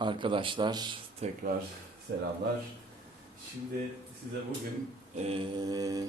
Arkadaşlar tekrar selamlar. Şimdi size bugün eee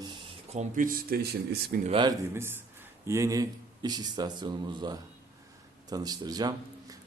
Compute Station ismini verdiğimiz yeni iş istasyonumuzla tanıştıracağım.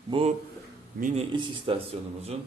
Bu mini iş istasyonumuzun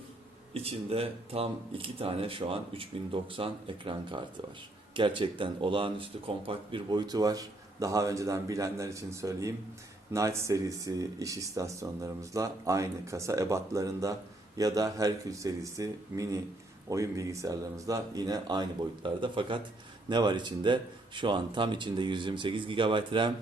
içinde tam iki tane şu an 3090 ekran kartı var. Gerçekten olağanüstü kompakt bir boyutu var. Daha önceden bilenler için söyleyeyim. Night serisi iş istasyonlarımızla aynı kasa ebatlarında ya da Herkül serisi mini oyun bilgisayarlarımızla yine aynı boyutlarda. Fakat ne var içinde? Şu an tam içinde 128 GB RAM,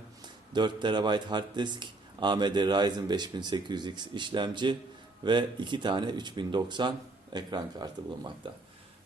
4 TB hard disk, AMD Ryzen 5800X işlemci ve 2 tane 3090 ekran kartı bulunmakta.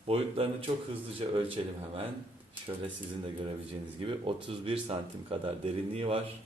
Boyutlarını çok hızlıca ölçelim hemen. Şöyle sizin de görebileceğiniz gibi 31 santim kadar derinliği var.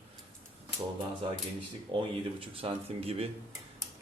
Soldan sağa genişlik 17,5 santim gibi.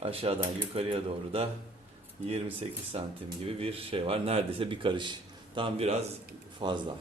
Aşağıdan yukarıya doğru da 28 santim gibi bir şey var. Neredeyse bir karış. Tam biraz fazla.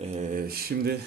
Ee, şimdi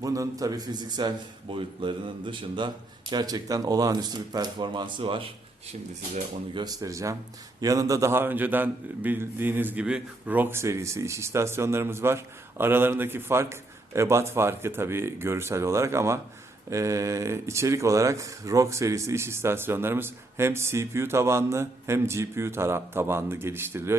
bunun tabii fiziksel boyutlarının dışında gerçekten olağanüstü bir performansı var. Şimdi size onu göstereceğim. Yanında daha önceden bildiğiniz gibi ROG serisi iş istasyonlarımız var. Aralarındaki fark ebat farkı tabii görsel olarak ama e, içerik olarak ROG serisi iş istasyonlarımız hem CPU tabanlı hem GPU tabanlı geliştiriliyor.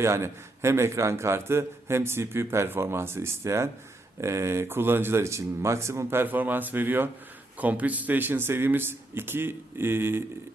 Yani hem ekran kartı hem CPU performansı isteyen e, kullanıcılar için maksimum performans veriyor. Compute Station serimiz 2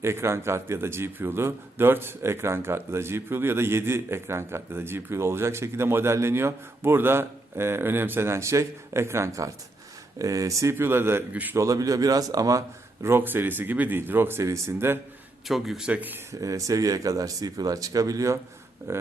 ekran kartlı ya da GPU'lu, 4 ekran kartlı da GPU'lu ya da 7 ekran kartlı da GPU'lu olacak şekilde modelleniyor. Burada e, önemsenen şey ekran kartı. E, CPU'ları da güçlü olabiliyor biraz ama ROG serisi gibi değil. ROG serisinde çok yüksek e, seviyeye kadar CPU'lar çıkabiliyor. E,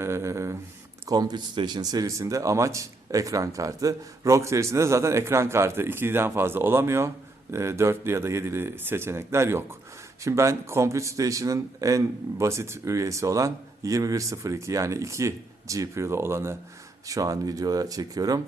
Compute Station serisinde amaç ekran kartı. ROG serisinde zaten ekran kartı 2'den fazla olamıyor. E, dörtlü ya da yedili seçenekler yok. Şimdi ben Compute Station'ın en basit üyesi olan 2102 yani 2 GPU'lu olanı şu an videoya çekiyorum.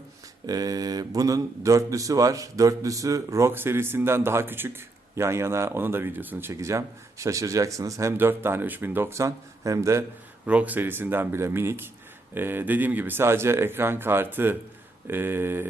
Ee, bunun dörtlüsü var. Dörtlüsü ROG serisinden daha küçük. Yan yana onun da videosunu çekeceğim. Şaşıracaksınız. Hem 4 tane 3090 hem de ROG serisinden bile minik. Ee, dediğim gibi sadece ekran kartı e,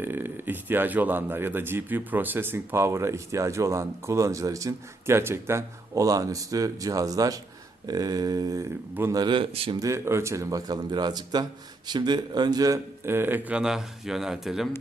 ihtiyacı olanlar ya da GPU Processing Power'a ihtiyacı olan kullanıcılar için gerçekten olağanüstü cihazlar. Ee, bunları şimdi ölçelim bakalım birazcık da. Şimdi önce e, ekrana yöneltelim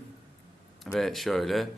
ve şöyle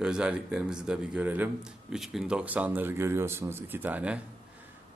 özelliklerimizi de bir görelim. 3090'ları görüyorsunuz iki tane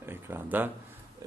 ekranda.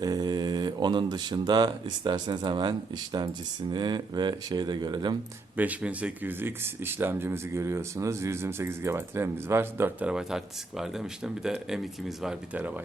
Ee, onun dışında isterseniz hemen işlemcisini ve şeyi de görelim. 5800X işlemcimizi görüyorsunuz. 128 GB RAM'imiz var. 4 TB hard disk var demiştim. Bir de M2'miz var 1 TB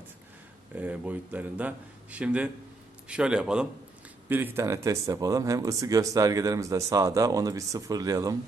boyutlarında. Şimdi şöyle yapalım. Bir iki tane test yapalım. Hem ısı göstergelerimiz de sağda. Onu bir sıfırlayalım.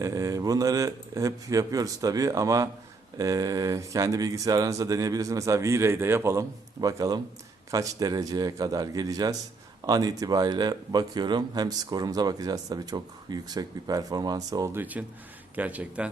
E, bunları hep yapıyoruz tabii ama e, kendi bilgisayarınızda deneyebilirsiniz. Mesela V-Ray'de yapalım. Bakalım kaç dereceye kadar geleceğiz. An itibariyle bakıyorum. Hem skorumuza bakacağız tabii çok yüksek bir performansı olduğu için gerçekten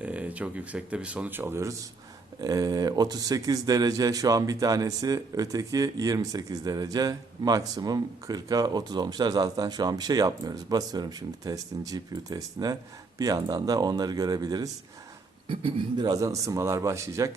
e, çok yüksekte bir sonuç alıyoruz. E, 38 derece şu an bir tanesi, öteki 28 derece. Maksimum 40'a 30 olmuşlar. Zaten şu an bir şey yapmıyoruz. Basıyorum şimdi testin, GPU testine. Bir yandan da onları görebiliriz. Birazdan ısınmalar başlayacak.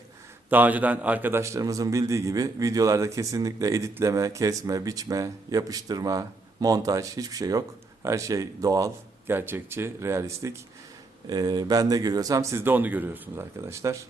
Daha önceden arkadaşlarımızın bildiği gibi videolarda kesinlikle editleme, kesme, biçme, yapıştırma, montaj hiçbir şey yok. Her şey doğal, gerçekçi, realistik. Ee, ben ne görüyorsam siz de onu görüyorsunuz arkadaşlar.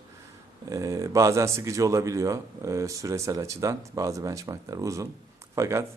Ee, bazen sıkıcı olabiliyor e, süresel açıdan. Bazı benchmarklar uzun. Fakat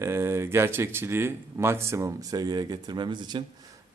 e, gerçekçiliği maksimum seviyeye getirmemiz için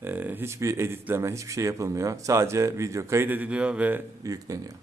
e, hiçbir editleme, hiçbir şey yapılmıyor. Sadece video kaydediliyor ve yükleniyor.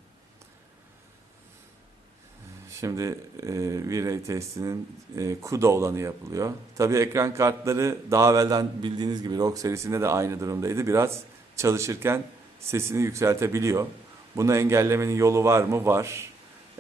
Şimdi e, V-Ray testinin e, CUDA olanı yapılıyor. Tabii ekran kartları daha evvelden bildiğiniz gibi ROG serisinde de aynı durumdaydı. Biraz çalışırken sesini yükseltebiliyor. Bunu engellemenin yolu var mı? Var.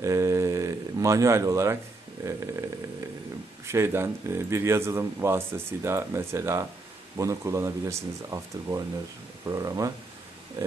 E, manuel olarak e, şeyden e, bir yazılım vasıtasıyla mesela bunu kullanabilirsiniz Afterburner programı. E,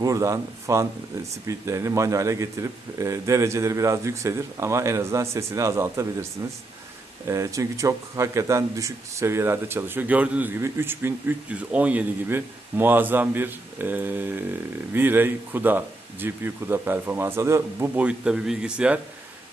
buradan fan speedlerini manuele getirip e, dereceleri biraz yükselir ama en azından sesini azaltabilirsiniz. E, çünkü çok hakikaten düşük seviyelerde çalışıyor. Gördüğünüz gibi 3317 gibi muazzam bir e, V-Ray CUDA GPU CUDA performans alıyor. Bu boyutta bir bilgisayar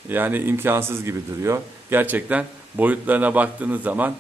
yani imkansız gibi duruyor. Gerçekten boyutlarına baktığınız zaman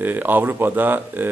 e, Avrupa'da e,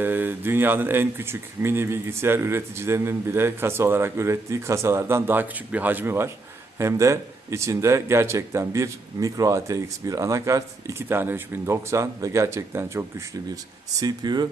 dünyanın en küçük mini bilgisayar üreticilerinin bile kasa olarak ürettiği kasalardan daha küçük bir hacmi var. Hem de içinde gerçekten bir micro ATX bir anakart, iki tane 3090 ve gerçekten çok güçlü bir CPU,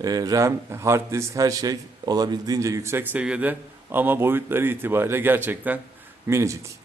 e, RAM, hard disk her şey olabildiğince yüksek seviyede ama boyutları itibariyle gerçekten minicik.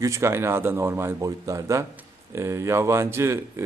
Güç kaynağı da normal boyutlarda. E, yabancı e,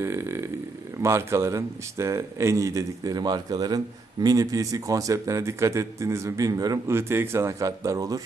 markaların işte en iyi dedikleri markaların mini PC konseptlerine dikkat ettiniz mi bilmiyorum. ITX anakartlar olur.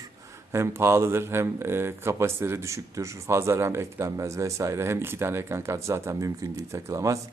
Hem pahalıdır hem e, kapasiteleri düşüktür. Fazla RAM eklenmez vesaire. Hem iki tane ekran kartı zaten mümkün değil takılamaz.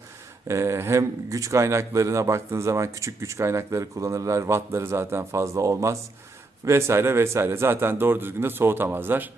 E, hem güç kaynaklarına baktığınız zaman küçük güç kaynakları kullanırlar. Wattları zaten fazla olmaz. Vesaire vesaire. Zaten doğru düzgün de soğutamazlar.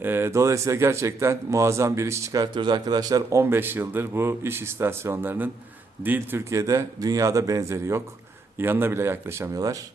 E, dolayısıyla gerçekten muazzam bir iş çıkartıyoruz arkadaşlar. 15 yıldır bu iş istasyonlarının değil Türkiye'de, dünyada benzeri yok. Yanına bile yaklaşamıyorlar.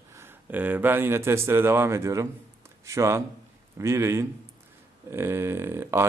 E, ben yine testlere devam ediyorum. Şu an V-Ray'in e,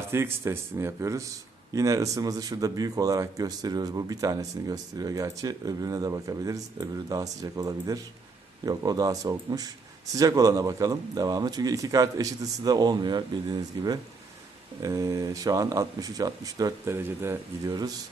RTX testini yapıyoruz. Yine ısımızı şurada büyük olarak gösteriyoruz. Bu bir tanesini gösteriyor gerçi. Öbürüne de bakabiliriz. Öbürü daha sıcak olabilir. Yok o daha soğukmuş. Sıcak olana bakalım devamlı. Çünkü iki kart eşit ısıda olmuyor bildiğiniz gibi. Ee, şu an 63-64 derecede gidiyoruz.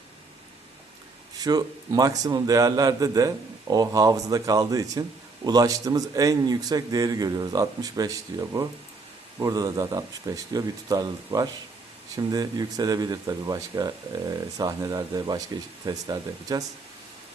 Şu maksimum değerlerde de o hafızada kaldığı için ulaştığımız en yüksek değeri görüyoruz. 65 diyor bu. Burada da zaten 65 diyor. Bir tutarlılık var. Şimdi yükselebilir tabii başka e, sahnelerde, başka testlerde yapacağız.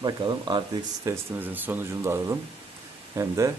Bakalım RTX testimizin sonucunu da alalım. Hem de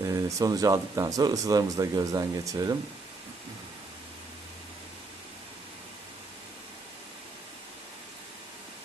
e, sonucu aldıktan sonra ısılarımızı da gözden geçirelim.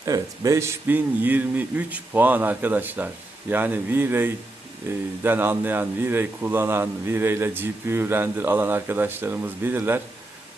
Evet 5023 puan arkadaşlar. Yani V-Ray'den anlayan, V-Ray kullanan, V-Ray ile GPU render alan arkadaşlarımız bilirler.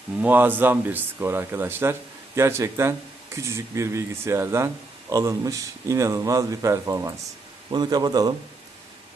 Muazzam bir skor arkadaşlar. Gerçekten küçücük bir bilgisayardan alınmış inanılmaz bir performans. Bunu kapatalım.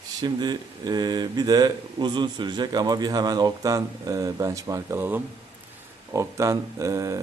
Şimdi e, bir de uzun sürecek ama bir hemen Oktan e, benchmark alalım. Oktan e,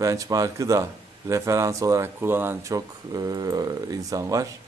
benchmark'ı da referans olarak kullanan çok insan var.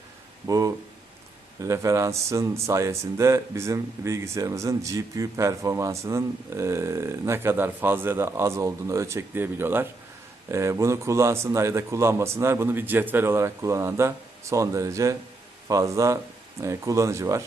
Bu referansın sayesinde bizim bilgisayarımızın GPU performansının ne kadar fazla da az olduğunu ölçekleyebiliyorlar. Bunu kullansınlar ya da kullanmasınlar. Bunu bir cetvel olarak kullanan da son derece fazla e, kullanıcı var.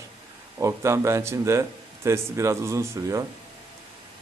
Oktan Bench'in de testi biraz uzun sürüyor.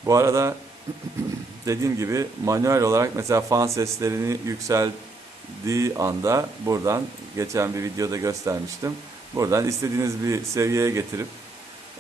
Bu arada dediğim gibi manuel olarak mesela fan seslerini yükseldiği anda buradan geçen bir videoda göstermiştim. Buradan istediğiniz bir seviyeye getirip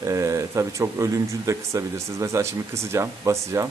e, tabii çok ölümcül de kısabilirsiniz. Mesela şimdi kısacağım, basacağım.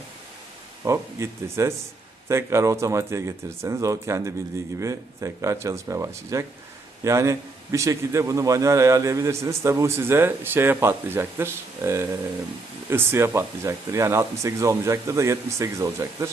Hop gitti ses. Tekrar otomatiğe getirirseniz o kendi bildiği gibi tekrar çalışmaya başlayacak. Yani bir şekilde bunu manuel ayarlayabilirsiniz. Tabi bu size şeye patlayacaktır. E, ısıya patlayacaktır. Yani 68 olmayacaktır da 78 olacaktır.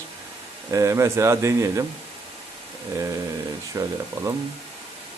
E, mesela deneyelim. E, şöyle yapalım.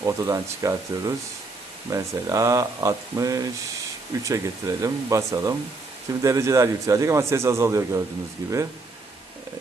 Otodan çıkartıyoruz. Mesela 63'e getirelim. Basalım. Şimdi dereceler yükselecek ama ses azalıyor gördüğünüz gibi.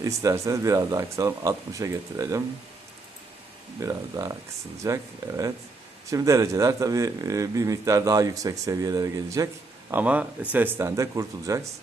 E, isterseniz biraz daha kısalım. 60'a getirelim. Biraz daha kısılacak. Evet. Şimdi dereceler tabii e, bir miktar daha yüksek seviyelere gelecek. Ama sesten de kurtulacağız.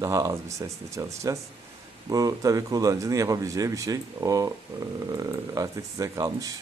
Daha az bir sesle çalışacağız. Bu tabii kullanıcının yapabileceği bir şey. O e, artık size kalmış.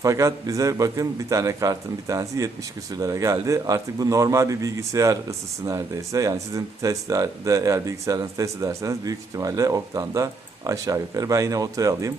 Fakat bize bakın bir tane kartın bir tanesi 70 küsürlere geldi. Artık bu normal bir bilgisayar ısısı neredeyse. Yani sizin testlerde eğer bilgisayarınızı test ederseniz büyük ihtimalle Oktan'da aşağı yukarı. Ben yine otoya alayım.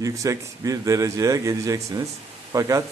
Yüksek bir dereceye geleceksiniz. Fakat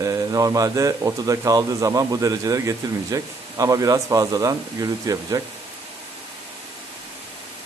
e, normalde otoda kaldığı zaman bu dereceleri getirmeyecek. Ama biraz fazladan gürültü yapacak.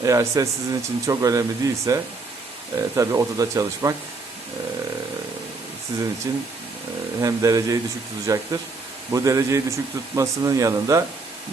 Eğer ses sizin için çok önemli değilse e, tabii otoda çalışmak e, sizin için e, hem dereceyi düşük tutacaktır. Bu dereceyi düşük tutmasının yanında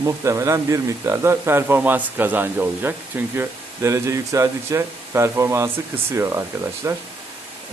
muhtemelen bir miktarda performans kazancı olacak. Çünkü derece yükseldikçe performansı kısıyor arkadaşlar.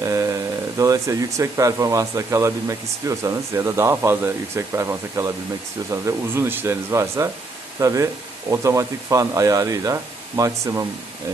Ee, dolayısıyla yüksek performansla kalabilmek istiyorsanız ya da daha fazla yüksek performansla kalabilmek istiyorsanız ve uzun işleriniz varsa tabi otomatik fan ayarıyla maksimum e,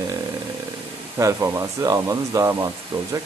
performansı almanız daha mantıklı olacak.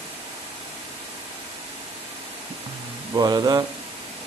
Bu arada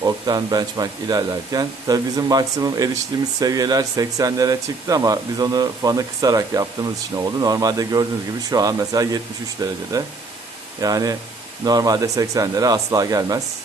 Oktan Benchmark ilerlerken tabi bizim maksimum eriştiğimiz seviyeler 80'lere çıktı ama biz onu fanı kısarak yaptığımız için oldu. Normalde gördüğünüz gibi şu an mesela 73 derecede. Yani normalde 80'lere asla gelmez.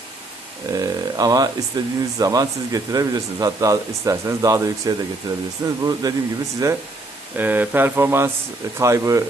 Ee, ama istediğiniz zaman siz getirebilirsiniz. Hatta isterseniz daha da yükseğe de getirebilirsiniz. Bu dediğim gibi size e, performans kaybı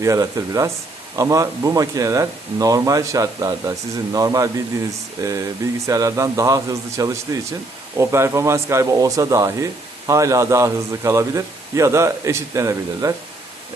e, yaratır biraz. Ama bu makineler normal şartlarda sizin normal bildiğiniz e, bilgisayarlardan daha hızlı çalıştığı için o performans kaybı olsa dahi hala daha hızlı kalabilir ya da eşitlenebilirler.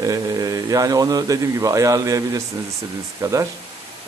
E, yani onu dediğim gibi ayarlayabilirsiniz istediğiniz kadar.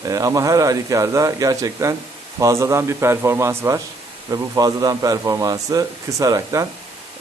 E, ama her halükarda gerçekten fazladan bir performans var ve bu fazladan performansı kısaraktan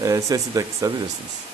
e, sesi de kısabilirsiniz.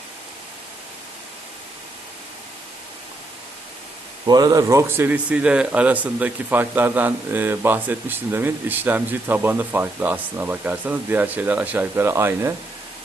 Bu arada ROG serisiyle arasındaki farklardan e, bahsetmiştim demin. İşlemci tabanı farklı aslına bakarsanız. Diğer şeyler aşağı yukarı aynı.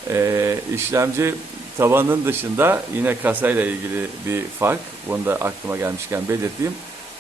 E, işlemci tabanın dışında yine kasayla ilgili bir fark. Bunu da aklıma gelmişken belirteyim.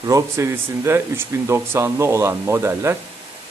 ROG serisinde 3090'lı olan modeller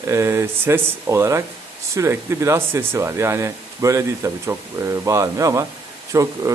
e, ses olarak sürekli biraz sesi var. Yani böyle değil tabii çok e, bağırmıyor ama çok e,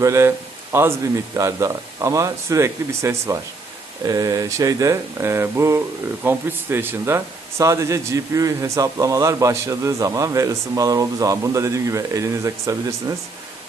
böyle az bir miktarda ama sürekli bir ses var. Ee, şeyde e, bu Compute Station'da sadece GPU hesaplamalar başladığı zaman ve ısınmalar olduğu zaman bunu da dediğim gibi elinize kısabilirsiniz.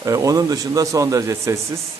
Ee, onun dışında son derece sessiz.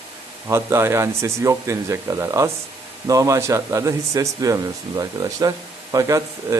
Hatta yani sesi yok denilecek kadar az. Normal şartlarda hiç ses duyamıyorsunuz arkadaşlar. Fakat e,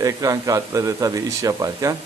ekran kartları tabii iş yaparken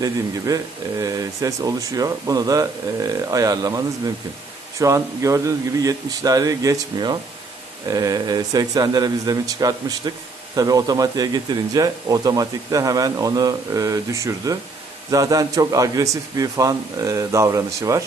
dediğim gibi e, ses oluşuyor. Bunu da e, ayarlamanız mümkün. Şu an gördüğünüz gibi 70'leri geçmiyor. Ee, 80'lere biz demin çıkartmıştık. Tabi otomatiğe getirince otomatikte hemen onu e, düşürdü. Zaten çok agresif bir fan e, davranışı var.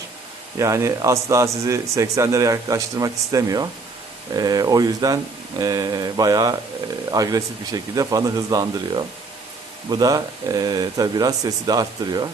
Yani asla sizi 80'lere yaklaştırmak istemiyor. E, o yüzden e, bayağı e, agresif bir şekilde fanı hızlandırıyor. Bu da e, tabi biraz sesi de arttırıyor.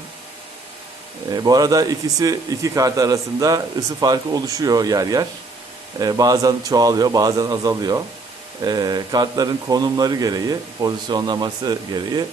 E, bu arada ikisi iki kart arasında ısı farkı oluşuyor yer yer. E, bazen çoğalıyor, bazen azalıyor. E, kartların konumları gereği, pozisyonlaması gereği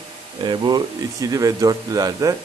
e, bu ikili ve dörtlülerde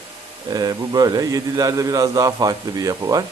e, bu böyle. Yedilerde biraz daha farklı bir yapı var.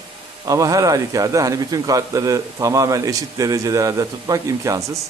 Ama her halükarda hani bütün kartları tamamen eşit derecelerde tutmak imkansız.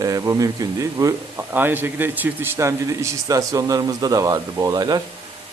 E, bu mümkün değil. Bu aynı şekilde çift işlemcili iş istasyonlarımızda da vardı bu olaylar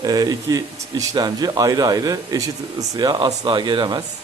e, iki işlemci ayrı ayrı eşit ısıya asla gelemez.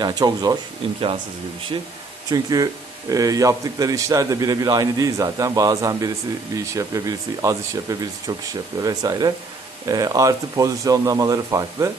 Yani çok zor, imkansız bir şey. Çünkü e, yaptıkları işler de birebir aynı değil zaten. Bazen birisi bir iş yapıyor, birisi az iş yapıyor, birisi çok iş yapıyor vesaire. E, artı pozisyonlamaları farklı.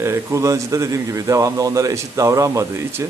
E, kullanıcı da dediğim gibi devamlı onlara eşit davranmadığı için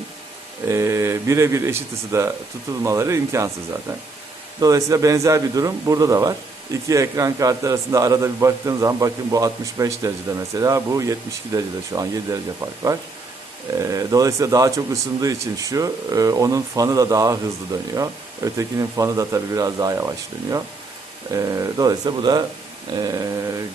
e, birebir eşit ısıda tutulmaları imkansız zaten. Dolayısıyla benzer bir durum burada da var. İki ekran kartı arasında arada bir baktığınız zaman bakın bu 65 derecede mesela bu 72 derecede şu an 7 derece fark var. E, dolayısıyla daha çok ısındığı için şu e, onun fanı da daha hızlı dönüyor. Ötekinin fanı da tabii biraz daha yavaş dönüyor. E, dolayısıyla bu da e,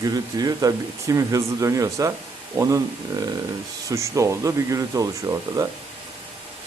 gürültüyü tabii kimi hızlı dönüyorsa onun e, suçlu olduğu bir gürültü oluşuyor ortada.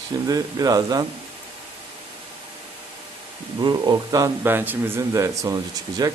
Şimdi birazdan bu oktan bench'imizin de sonucu çıkacak.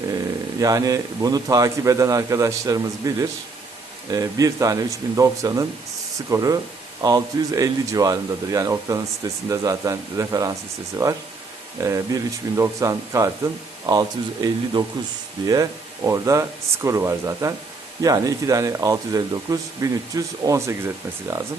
Ee, yani bunu takip eden arkadaşlarımız bilir. Ee, bir tane 3090'ın skoru 650 civarındadır. Yani Oktan'ın sitesinde zaten referans listesi var. Ee, bir 3090 kartın 659 diye orada skoru var zaten. Yani iki tane 659 1318 etmesi lazım.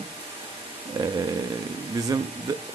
Ee, bizim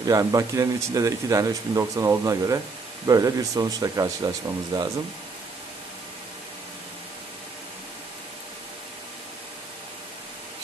yani makinenin içinde de iki tane 3090 olduğuna göre böyle bir sonuçla karşılaşmamız lazım.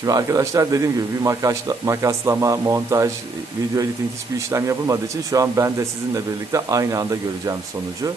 Şimdi arkadaşlar dediğim gibi bir makasla, makaslama, montaj, video editing hiçbir işlem yapılmadığı için şu an ben de sizinle birlikte aynı anda göreceğim sonucu.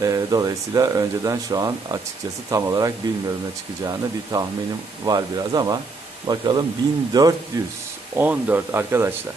Ee, dolayısıyla önceden şu an açıkçası tam olarak bilmiyorum ne çıkacağını bir tahminim var biraz ama bakalım 1400 14 arkadaşlar.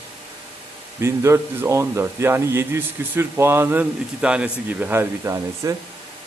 1414 yani 700 küsür puanın iki tanesi gibi her bir tanesi.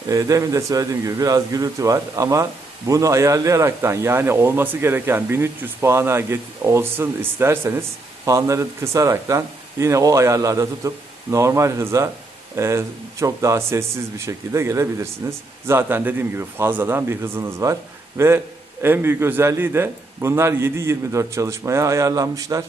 E, demin de söylediğim gibi biraz gürültü var ama bunu ayarlayaraktan yani olması gereken 1300 puana get- olsun isterseniz fanları kısaraktan yine o ayarlarda tutup normal hıza e, çok daha sessiz bir şekilde gelebilirsiniz. Zaten dediğim gibi fazladan bir hızınız var ve en büyük özelliği de bunlar 7-24 çalışmaya ayarlanmışlar.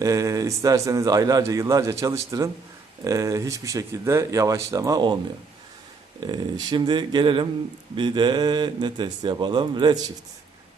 E, isterseniz aylarca yıllarca çalıştırın e, hiçbir şekilde yavaşlama olmuyor. E, şimdi gelelim bir de ne testi yapalım? Redshift.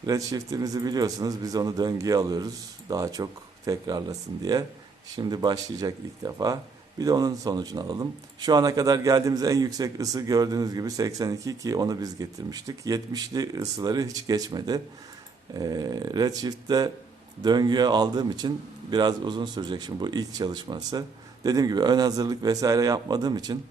Redshift'imizi biliyorsunuz biz onu döngüye alıyoruz daha çok tekrarlasın diye. Şimdi başlayacak ilk defa. Bir de onun sonucunu alalım. Şu ana kadar geldiğimiz en yüksek ısı gördüğünüz gibi 82 ki onu biz getirmiştik. 70'li ısıları hiç geçmedi. Ee, Redshift'te döngüye aldığım için biraz uzun sürecek şimdi bu ilk çalışması. Dediğim gibi ön hazırlık vesaire yapmadığım için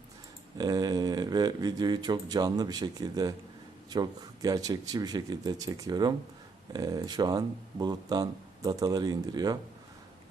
ee, ve videoyu çok canlı bir şekilde, çok gerçekçi bir şekilde çekiyorum. Ee, şu an buluttan dataları indiriyor.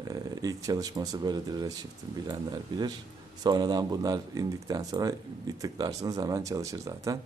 Ee, ilk çalışması böyledir Redshift'in bilenler bilir. Sonradan bunlar indikten sonra bir tıklarsınız hemen çalışır zaten.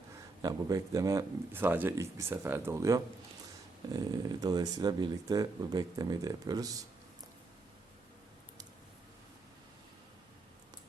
Yani bu bekleme sadece ilk bir seferde oluyor. Dolayısıyla birlikte bu beklemeyi de yapıyoruz.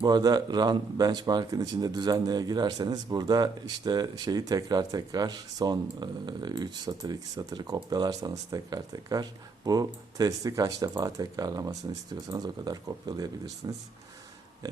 Bu arada run benchmark'ın içinde düzenleye girerseniz burada işte şeyi tekrar tekrar son 3 satır 2 satırı kopyalarsanız tekrar tekrar bu testi kaç defa tekrarlamasını istiyorsanız o kadar kopyalayabilirsiniz. Ee,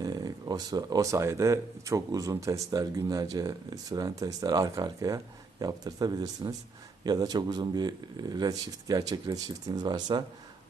o, o sayede çok uzun testler, günlerce süren testler arka arkaya yaptırtabilirsiniz. Ya da çok uzun bir redshift, gerçek redshift'iniz varsa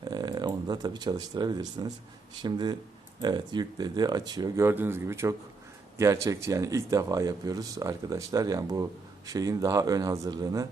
e, onu da tabii çalıştırabilirsiniz. Şimdi evet yükledi, açıyor. Gördüğünüz gibi çok gerçekçi yani ilk defa yapıyoruz arkadaşlar. Yani bu şeyin daha ön hazırlığını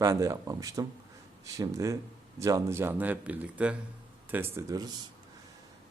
ben de yapmamıştım. Şimdi canlı canlı hep birlikte test ediyoruz.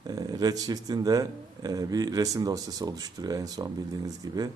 Ee, Redshift'in de e, bir resim dosyası oluşturuyor en son bildiğiniz gibi.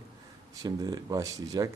Şimdi başlayacak.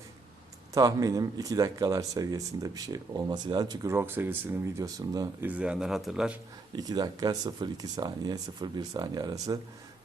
Tahminim 2 dakikalar seviyesinde bir şey olması lazım. Çünkü Rock serisinin videosunu izleyenler hatırlar. 2 dakika 0-2 saniye, 0-1 saniye arası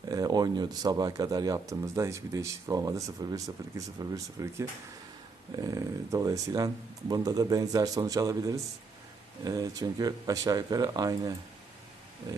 e, oynuyordu sabaha kadar yaptığımızda. Hiçbir değişiklik olmadı. 0-1, 0-2, 0-1, 0-2. E, dolayısıyla bunda da benzer sonuç alabiliriz. E, çünkü aşağı yukarı aynı e,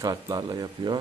kartlarla yapıyor.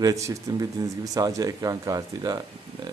Redshift'in bildiğiniz gibi sadece ekran kartıyla e,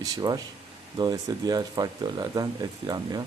işi var. Dolayısıyla diğer faktörlerden etkilenmiyor.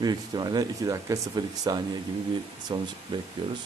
Büyük ihtimalle 2 dakika 0-2 saniye gibi bir sonuç bekliyoruz.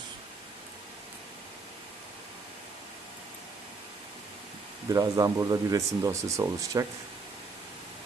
Birazdan burada bir resim dosyası oluşacak.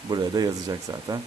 Buraya da yazacak zaten.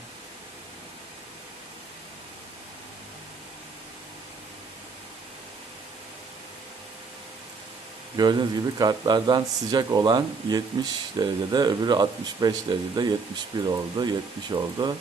Gördüğünüz gibi kartlardan sıcak olan 70 derecede, öbürü 65 derecede, 71 oldu, 70 oldu.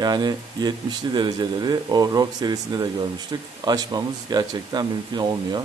Yani 70'li dereceleri o rock serisinde de görmüştük. Aşmamız gerçekten mümkün olmuyor.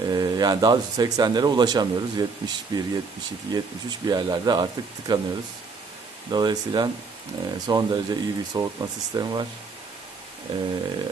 Ee, yani daha doğrusu 80'lere ulaşamıyoruz. 71, 72, 73 bir yerlerde artık tıkanıyoruz. Dolayısıyla e, son derece iyi bir soğutma sistemi var. Ee,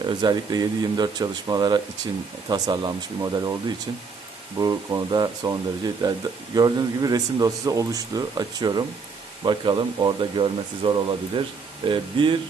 özellikle 7-24 çalışmalara için tasarlanmış bir model olduğu için bu konuda son derece iddialı. Gördüğünüz gibi resim dosyası oluştu. Açıyorum. Bakalım orada görmesi zor olabilir. 1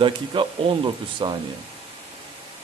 dakika 19 saniye.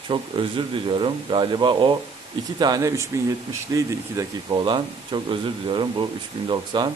Çok özür diliyorum. Galiba o iki tane 3070'liydi 2 dakika olan. Çok özür diliyorum. Bu 3090.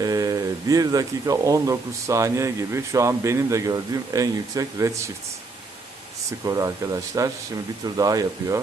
1 dakika 19 saniye gibi şu an benim de gördüğüm en yüksek redshift skoru arkadaşlar. Şimdi bir tur daha yapıyor.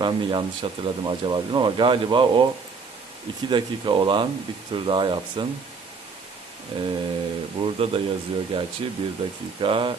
Ben mi yanlış hatırladım acaba dedim ama galiba o 2 dakika olan bir tur daha yapsın. Ee, burada da yazıyor gerçi 1 dakika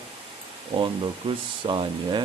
19 saniye.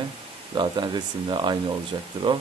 Zaten resimle aynı olacaktır o.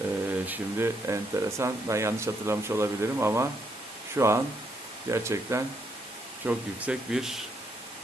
Ee, şimdi enteresan ben yanlış hatırlamış olabilirim ama şu an gerçekten çok yüksek bir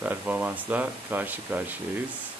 performansla karşı karşıyayız.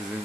Sizin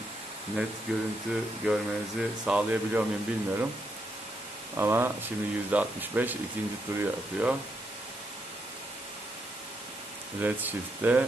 net görüntü görmenizi sağlayabiliyor muyum bilmiyorum. Ama şimdi yüzde 65 ikinci turu yapıyor. Redshift'te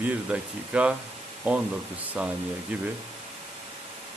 1 dakika 19 saniye gibi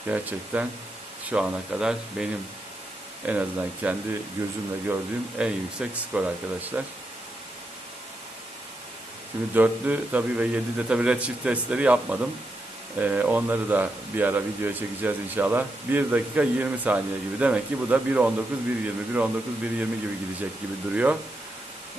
gerçekten şu ana kadar benim en azından kendi gözümle gördüğüm en yüksek skor arkadaşlar. Şimdi dörtlü tabii ve yedide tabii redshift testleri yapmadım. Ee, onları da bir ara videoya çekeceğiz inşallah. 1 dakika 20 saniye gibi. Demek ki bu da 1.19, 1.20, 1.19, 1.20 gibi gidecek gibi duruyor.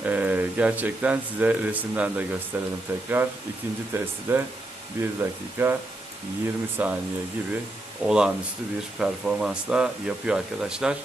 Ee, gerçekten size resimden de gösterelim tekrar. İkinci testi de 1 dakika 20 saniye gibi olağanüstü bir performansla yapıyor arkadaşlar.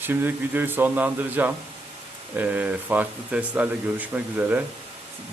Şimdilik videoyu sonlandıracağım. Ee, farklı testlerle görüşmek üzere.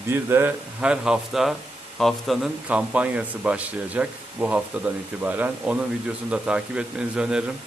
Bir de her hafta haftanın kampanyası başlayacak bu haftadan itibaren. Onun videosunu da takip etmenizi öneririm.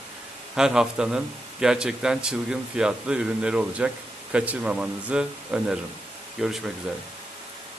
Her haftanın gerçekten çılgın fiyatlı ürünleri olacak. Kaçırmamanızı öneririm. Görüşmek üzere.